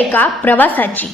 एका प्रवासाची.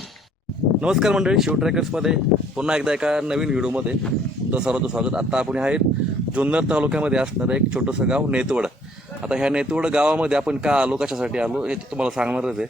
नमस्कार मंडळी शिव ट्रॅकर्समध्ये पुन्हा एकदा एका नवीन व्हिडिओमध्ये तुमचं सर्वांचं स्वागत. आता आपण आहेत जुन्नर तालुक्यामध्ये असणारं एक छोटंसं गाव नेतवड. आता ह्या नेतवड गावामध्ये आपण का आलो कशासाठी आलो हे तुम्हाला सांगणारच आहे.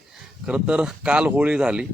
खरं तर काल होळी झाली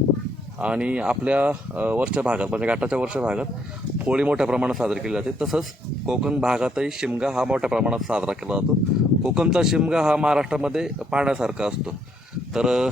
आणि आपल्या वरच्या भागात म्हणजे घाटाच्या वरच्या भागात होळी मोठ्या प्रमाणात साजरी केली जाते. तसंच कोकण भागातही शिमगा हा मोठ्या प्रमाणात साजरा केला जातो. कोकणचा शिमगा हा महाराष्ट्रामध्ये पाहण्यासारखा असतो. तर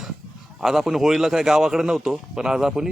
आज आपण होळीला काय गावाकडे नव्हतो पण आज आपण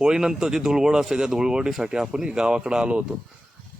होळीनंतर जी धुळवड असते त्या धुळवडीसाठी आपण गावाकडे आलो होतो.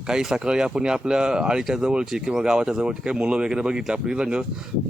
काही सकाळी आपण आपल्या आळीच्या जवळची किंवा गावाच्या जवळची काही मुलं वगैरे बघितली आपली रंग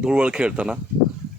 धुळवड खेळताना.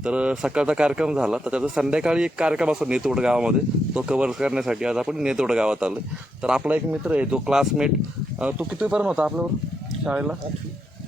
तर सकाळचा कार्यक्रम झाला तर त्याचा संध्याकाळी एक कार्यक्रम असतो नेतवड गावामध्ये. तो कवर करण्यासाठी आज आपण नेतवड गावात आलो तर आपला एक मित्र आहे तो क्लासमेट तो कितीपर्यंत होता आपल्यावर? शाळेला?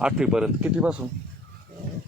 आठवीपर्यंत. कितीपासून?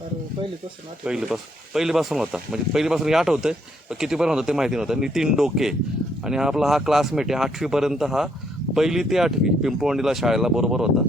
पहिलीपासून पहिलीपासून पहिलीपासून होता. म्हणजे पहिलीपासून हे आठवतंय पण कितीपर्यंत होतं ते माहिती नव्हतं. नितीन डोके. आणि हा आपला हा क्लासमेट आहे. आठवीपर्यंत हा पहिली ते आठवी पिंपवंडीला शाळेला बरोबर होता.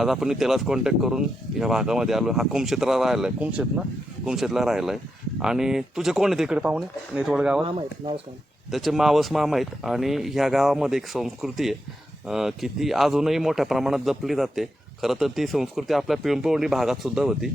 आज आपण त्यालाच कॉन्टॅक्ट करून ह्या भागामध्ये आलो हा कुमशेतला राहिला आहे कुमशेत ना? कुमशेतला राहिला आहे आणि तुझे कोण आहे तिकडे पाहुणे? नेतवड गावात? आहेत. त्याचे मावस मामा आहेत. आणि ह्या गावामध्ये एक संस्कृती आहे की ती अजूनही मोठ्या प्रमाणात जपली जाते. खरं तर ती संस्कृती आपल्या पिंपवंडी भागात सुद्धा होती.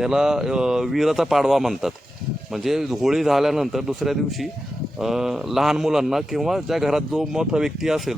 त्याला वीराचा पाडवा म्हणतात. म्हणजे होळी झाल्यानंतर दुसऱ्या दिवशी लहान मुलांना किंवा ज्या घरात जो मोठा व्यक्ती असेल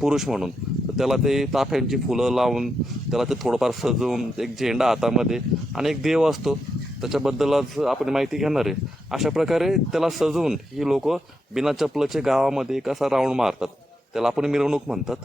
पुरुष म्हणून तर त्याला ते ताफ्यांची फुलं लावून त्याला ते थोडंफार सजवून एक झेंडा हातामध्ये आणि एक देव असतो. त्याच्याबद्दल आपण माहिती घेणार आहे. अशा प्रकारे त्याला सजवून ही लोक बिना चपलाचे गावामध्ये एक असा राऊंड मारतात. त्याला आपण मिरवणूक म्हणतात.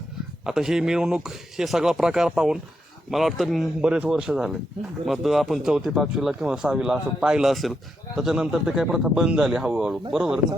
आता ही मिरवणूक हे सगळा प्रकार पाहून मला वाटतं बरेच वर्ष झाले. मग आपण चौथी पाचवीला किंवा सहावीला असं पाहिलं असेल त्याच्यानंतर ते काही प्रथा बंद झाली हळूहळू. बरोबर ना?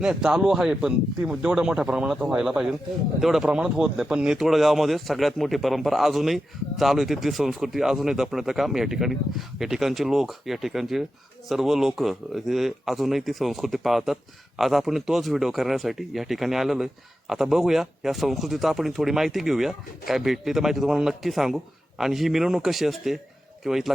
नाही चालू आहे पण ती जेवढ्या मोठ्या प्रमाणात व्हायला पाहिजे तेवढ्या प्रमाणात होत नाही. पण नेतवड गावामध्ये सगळ्यात मोठी परंपरा अजूनही चालू आहे. तिथली संस्कृती अजूनही जपण्याचं काम या ठिकाणी या ठिकाणचे लोक या ठिकाणचे सर्व लोक हे अजूनही ती संस्कृती पाळतात. आज आपण तोच व्हिडिओ करण्यासाठी या ठिकाणी आलेलो आहे. आता बघूया या संस्कृतीचा आपण थोडी माहिती घेऊया. काय भेटली तर माहिती तुम्हाला नक्की सांगू. आणि ही मिरवणूक कशी असते किंवा इथला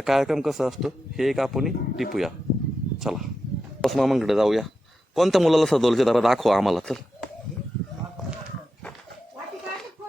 कार्यक्रम कसा असतो हे एक आपण टिपूया. चला. बस मामांकडे जाऊया. कोणत्या मुलाला सजवलं जरा दाखवा आम्हाला चल.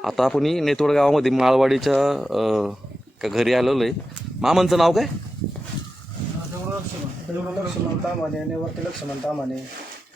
आता आपण नेतवड गावामध्ये माळवाडीच्या घरी आलेलो आहे मामांचं नाव काय?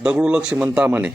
दगडू लक्ष्मण तामाने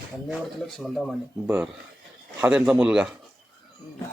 बर. हा त्यांचा मुलगा.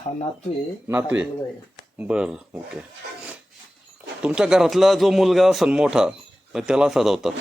हा नातू आहे. नातू आहे. बर ओके. तुमच्या घरातला जो मुलगा असन मोठा त्याला सजवतात.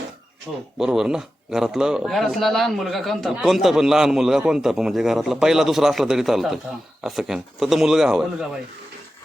हो. बरोबर ना? घरातलं घरातला लहान मुलगा कोणता? कोणता पण लहान मुलगा कोणता पण म्हणजे घरातला पहिला दुसरा असला तरी चालतं असं काय नाही? मुलगा हवाय. मुलगा बाई.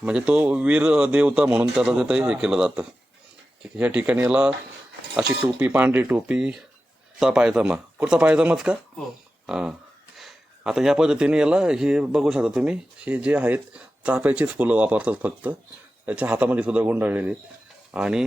म्हणजे तो वीर देवता म्हणून त्याचा तिथे हे केलं जातं. ठीक. ह्या ठिकाणी याला अशी टोपी पांढरी टोपी ता पायजामा. कुठचा पायजामाच का? हो. हां. आता ह्या पद्धतीने याला हे बघू शकता तुम्ही हे जे आहेत चाफ्याचीच फुलं वापरतात फक्त. त्याच्या हातामध्ये सुद्धा गुंडाळलेली आहेत. आणि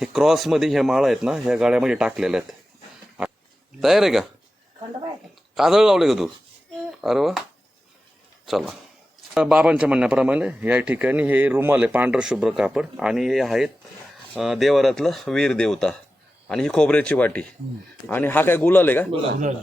हे क्रॉसमध्ये ह्या माळा आहेत ना ह्या गाड्यामध्ये टाकलेल्या आहेत. तयार आहे का? काजळ लावले का तू? अरे वा. चला. बाबांच्या म्हणण्याप्रमाणे या ठिकाणी हे रुमाल आहे पांढरं शुभ्र कापड. आणि हे आहेत देवारातलं वीर देवता. आणि ही खोबऱ्याची वाटी. आणि हा काय गुलाल आहे का?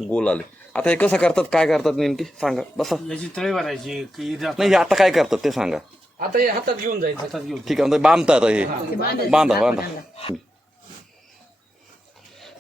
गुलाल आहे. आता हे कसं करतात काय करतात नेमकी? सांगा बसा. याची तळी भरायची की नाही हे आता काय करतात ते सांगा. आता हे हातात घेऊन जायचं. हातात घेऊन. ठीक आहे आता बांधतात हे. बांधा बांधा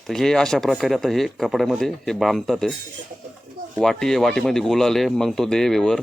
तर हे अशा प्रकारे आता हे कपड्यामध्ये हे बांधतात हे. वाटी आहे वाटीमध्ये गुलाल मग तो देव आहे वर.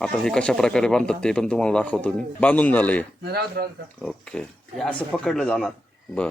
आता हे कशा प्रकारे बांधतात ते पण तुम्हाला दाखवतो मी. बांधून झालं हे. राहत राहत ओके. हे असं पकडलं जाणार. बर.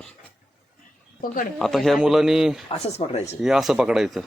आता ह्या मुलांनी असंच पकडायचं. हे असं पकडायचं.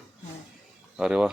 अरे वा.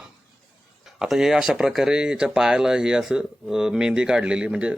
आता हे अशा प्रकारे याच्या पायाला हे असं मेहंदी काढलेली म्हणजे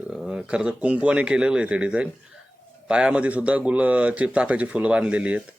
खरं तर कुंकवाने केलेलं आहे ते डिझाईन पायामध्ये सुद्धा गुलाची चाफ्याची फुलं बांधलेली आहेत.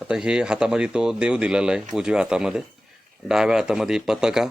आता हे हातामध्ये तो देव दिलेला आहे उजव्या हातामध्ये. डाव्या हातामध्ये पताका.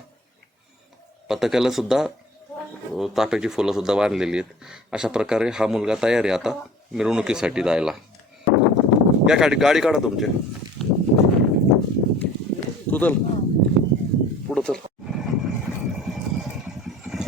पताकाला सुद्धा चाफ्याची फुलं सुद्धा बांधलेली आहेत. अशा प्रकारे हा मुलगा तयार आहे आता मिरवणुकीसाठी जायला. या गाडी गाडी काढा तुमची. तू चल. पुढं चल.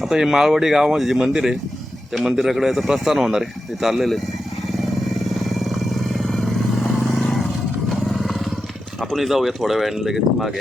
आता हे माळवाडी गावामध्ये जे मंदिर आहे त्या मंदिराकडे याचं प्रस्थान होणार आहे. ते चाललेलं आहे. जाऊया थोड्या वेळाने लगेच मागे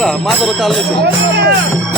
यांच्या तुम्ही चालत राहा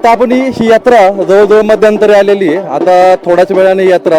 आता आपण ही यात्रा जवळजवळ मध्यंतरी आलेली आहे. आता थोड्याच वेळाने ही यात्रा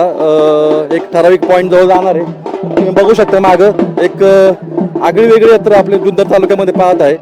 एक ठराविक पॉईंट जवळ जाणार आहे. तुम्ही बघू शकता मागं एक आगळी वेगळी यात्रा आपल्या जुन्नर तालुक्यामध्ये पाहत आहे.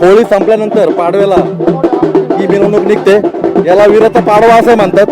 होळी संपल्यानंतर पाडव्याला ही मिरवणूक निघते. याला वीराचा पाडवा असं म्हणतात.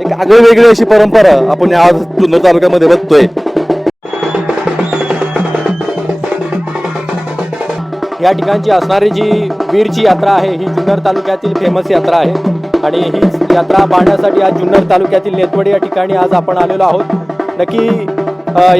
एक आगळी वेगळी अशी परंपरा आपण आज जुन्नर तालुक्यामध्ये बघतोय. या ठिकाणची असणारी जी वीरची यात्रा आहे ही जुन्नर तालुक्यातील फेमस यात्रा आहे. आणि ही यात्रा पाहण्यासाठी आज जुन्नर तालुक्यातील नेतवडे या ठिकाणी आज आपण आलेलो आहोत. नक्की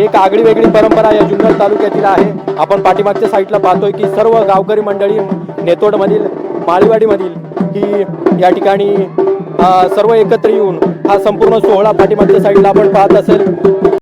एक आगळी वेगळी परंपरा या जुन्नर तालुक्यातील आहे. आपण पाठीमागच्या साईडला पाहतोय की सर्व गावकरी मंडळी नेतोडमधील माळीवाडीमधील ही या ठिकाणी सर्व एकत्र येऊन हा संपूर्ण सोहळा पाठीमागच्या साईडला आपण पाहत असेल.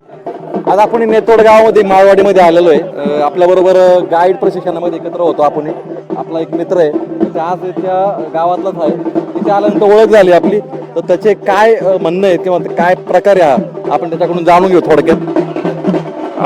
आज आपण नेतोड गावामध्ये माळवाडीमध्ये आलेलो आहे. आपल्याबरोबर गाईड प्रशिक्षणामध्ये एकत्र होतो आपण आपला एक मित्र आहे. त्या आज त्या गावातलाच आहे. तिथे आल्यानंतर ओळख झाली आपली. तर त्याचे काय म्हणणं आहे किंवा काय प्रकारे हा आपण त्याच्याकडून जाणून घेऊ थोडक्यात.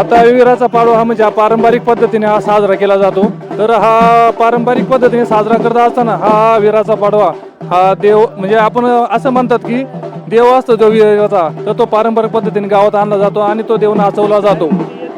आता वीराचा पाडवा हा म्हणजे पारंपरिक पद्धतीने हा साजरा केला जातो. तर हा पारंपरिक पद्धतीने साजरा करत असताना हा विराचा पाडवा हा देव म्हणजे आपण असं म्हणतात की देव असतो जो देवाचा तर तो पारंपरिक पद्धतीने गावात आणला जातो आणि तो देव नाचवला जातो.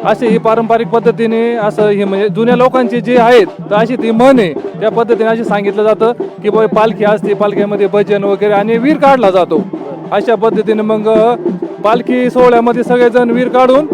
अशी ही पारंपरिक पद्धतीने असं हे म्हणजे जुन्या लोकांची जी आहेत तर अशी ती म्हण आहे. त्या पद्धतीने अशी सांगितलं जातं की बाबा पालखी असते पालखीमध्ये भजन वगैरे आणि वीर काढला जातो. अशा पद्धतीने मग पालखी सोहळ्यामध्ये सगळेजण वीर काढून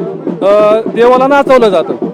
देवाला नाचवलं जातं.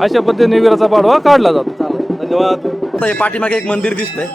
अशा पद्धतीने वीराचा पाडवा काढला जातो. धन्यवाद. हे पाठीमागे एक मंदिर दिसतंय.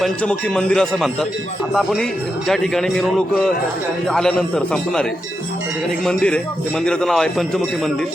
पंचमुखी मंदिर असं म्हणतात. आता आपण ही ज्या ठिकाणी मिरवणूक आल्यानंतर संपणार आहे त्या ठिकाणी एक मंदिर आहे. ते मंदिराचं नाव आहे पंचमुखी मंदिर.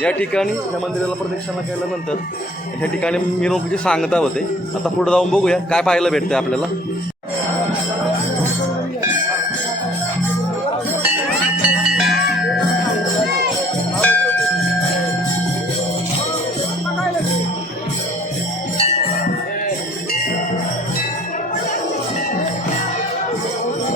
या ठिकाणी या मंदिराला प्रदक्षिणा केल्यानंतर या ठिकाणी मिरवणुकीची सांगता होते. आता पुढे जाऊन बघूया काय पाहायला भेटते आपल्याला.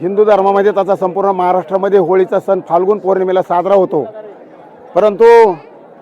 हिंदू धर्मामध्ये त्याचा संपूर्ण महाराष्ट्रामध्ये होळीचा सण फाल्गुन पौर्णिमेला साजरा होतो. परंतु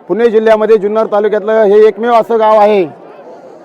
पुणे जिल्ह्यामध्ये जुन्नर तालुक्यातलं हे एकमेव असं गाव आहे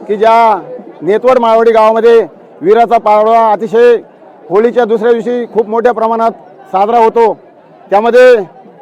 की ज्या नेतवड माळवाडी गावामध्ये वीराचा पाडवा अतिशय होळीच्या दुसऱ्या दिवशी खूप मोठ्या प्रमाणात साजरा होतो. त्यामध्ये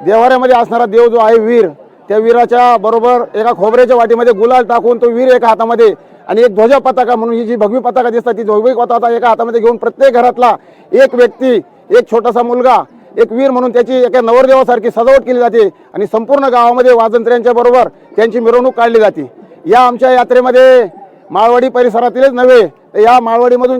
देवाऱ्यामध्ये असणारा देव जो आहे वीर त्या वीराच्या बरोबर एका खोबऱ्याच्या वाटीमध्ये गुलाल टाकून तो वीर एका हातामध्ये आणि एक ध्वज पताका म्हणून ही जी भगवी पताका दिसतात ती भगवी पताका एका हातामध्ये घेऊन प्रत्येक घरातला एक व्यक्ती एक छोटासा मुलगा एक वीर म्हणून त्याची एका नवरदेवासारखी सजावट केली जाते आणि संपूर्ण गावामध्ये वाजंत्र्यांच्या बरोबर त्यांची मिरवणूक काढली जाते. या आमच्या यात्रेमध्ये माळवाडी परिसरातीलच नव्हे तर या माळवाडीमधून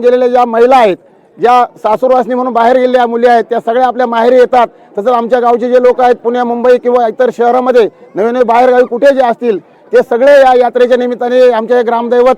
गेलेल्या ज्या महिला आहेत ज्या सासूरवासनी म्हणून बाहेर गेलेल्या मुली आहेत त्या सगळ्या आपल्या माहेरी येतात. तसंच आमच्या गावचे जे लोक आहेत पुणे मुंबई किंवा इतर शहरामध्ये नवे नवे बाहेरगावी कुठे जे असतील ते सगळे या यात्रेच्या निमित्ताने आमचे हे ग्रामदैवत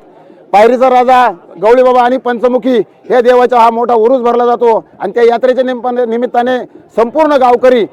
पायरीचा राजा गवळीबाबा आणि पंचमुखी हे देवाचा हा मोठा उरूस भरला जातो. आणि त्या यात्रेच्या निमित्ताने निमित्ताने संपूर्ण गावकरी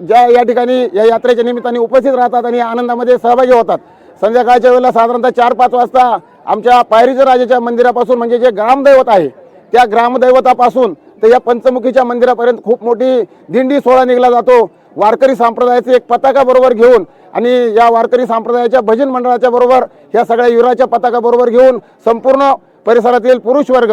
ज्या या ठिकाणी या यात्रेच्या निमित्ताने उपस्थित राहतात आणि आनंदामध्ये सहभागी होतात. संध्याकाळच्या वेळेला साधारणतः चार पाच वाजता आमच्या पायरीच्या राजाच्या मंदिरापासून म्हणजे जे ग्रामदैवत आहे त्या ग्रामदैवतापासून तर या पंचमुखीच्या मंदिरापर्यंत खूप मोठी दिंडी सोहळा निघला जातो. वारकरी संप्रदायाचे एक पताका बरोबर घेऊन आणि या वारकरी संप्रदायाच्या भजन मंडळाच्या बरोबर ह्या सगळ्या युराच्या पताका बरोबर घेऊन संपूर्ण परिसरातील पुरुष वर्ग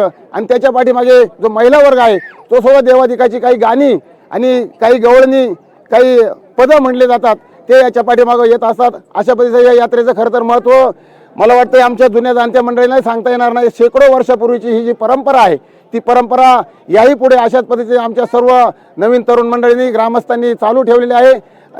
आणि त्याच्या पाठीमागे जो महिला वर्ग आहे तो सोबत देवाधिकाची काही गाणी आणि काही गवळणी काही पदं म्हणले जातात ते याच्या पाठीमागं येत असतात. अशा पद्धतीचं या यात्रेचं खरं तर महत्त्व मला वाटतं आमच्या जुन्या जाणत्या मंडळींना सांगता येणार नाही. शेकडो वर्षापूर्वीची ही जी परंपरा आहे ती परंपरा याही पुढे अशाच पद्धतीने आमच्या सर्व नवीन तरुण मंडळींनी ग्रामस्थांनी चालू ठेवलेली आहे.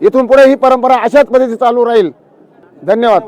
इथून पुढे ही परंपरा अशाच पद्धतीने चालू राहील. धन्यवाद.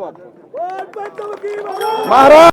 महाराज!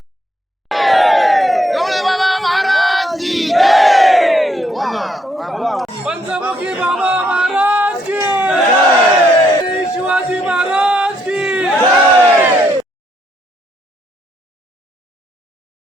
बाबा!